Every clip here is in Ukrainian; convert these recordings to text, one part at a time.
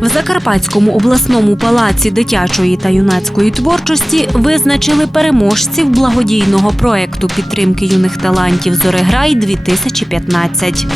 В Закарпатському обласному палаці дитячої та юнацької творчості визначили переможців благодійного проекту підтримки юних талантів Зореграй 2015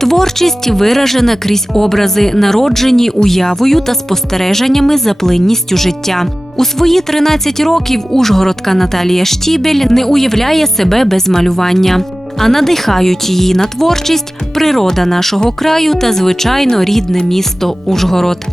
Творчість виражена крізь образи, народжені уявою та спостереженнями за плинністю життя. У свої 13 років ужгородка Наталія Штібель не уявляє себе без малювання. А надихають її на творчість природа нашого краю та, звичайно, рідне місто Ужгород.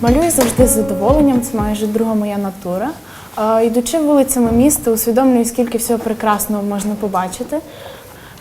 Малюю завжди з задоволенням, це майже друга моя натура. Йдучи вулицями міста, усвідомлюю, скільки всього прекрасного можна побачити.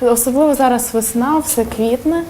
Особливо зараз весна, все квітне,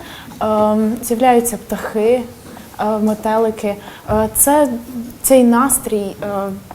з'являються птахи, метелики. Це цей настрій,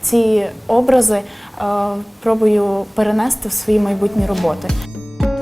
ці образи пробую перенести в свої майбутні роботи.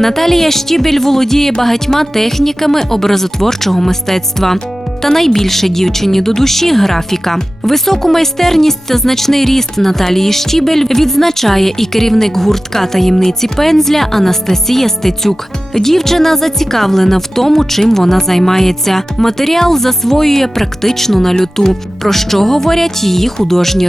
Наталія Штібель володіє багатьма техніками образотворчого мистецтва. Та найбільше дівчині до душі графіка. Високу майстерність та значний ріст Наталії Штібель відзначає і керівник гуртка таємниці пензля Анастасія Стецюк. Дівчина зацікавлена в тому, чим вона займається. Матеріал засвоює практично на люту, про що говорять її художні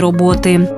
роботи.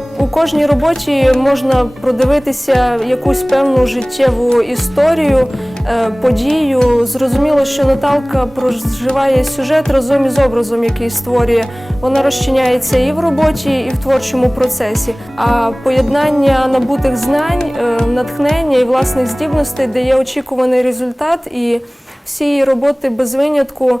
Кожній роботі можна продивитися якусь певну життєву історію, е, подію. Зрозуміло, що Наталка проживає сюжет разом із образом, який створює. Вона розчиняється і в роботі, і в творчому процесі. А поєднання набутих знань, е, натхнення і власних здібностей дає очікуваний результат. І всі її роботи без винятку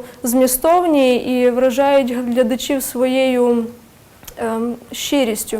змістовні і вражають глядачів своєю ем, щирістю.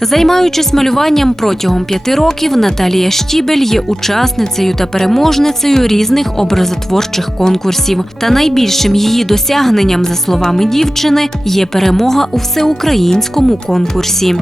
Займаючись малюванням протягом п'яти років, Наталія Штібель є учасницею та переможницею різних образотворчих конкурсів. Та найбільшим її досягненням, за словами дівчини, є перемога у всеукраїнському конкурсі.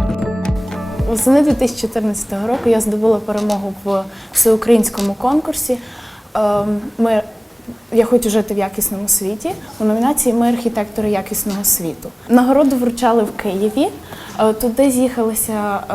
Восени 2014 року я здобула перемогу в всеукраїнському конкурсі. Ем, Ми, я хочу жити в якісному світі у номінації Ми архітектори якісного світу. Нагороду вручали в Києві. Е, Туди з'їхалися е,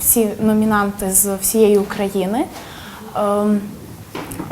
всі номінанти з всієї України. Ем,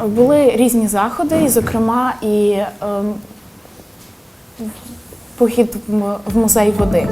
Були різні заходи, і, зокрема, і ем, похід в- музей води.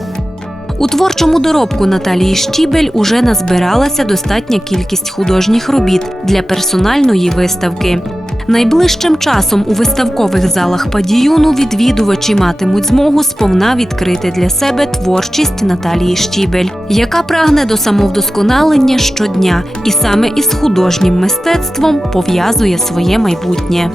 У творчому доробку Наталії Штібель уже назбиралася достатня кількість художніх робіт для персональної виставки. Найближчим часом у виставкових залах падіюну відвідувачі матимуть змогу сповна відкрити для себе творчість Наталії Щібель, яка прагне до самовдосконалення щодня і саме із художнім мистецтвом пов'язує своє майбутнє.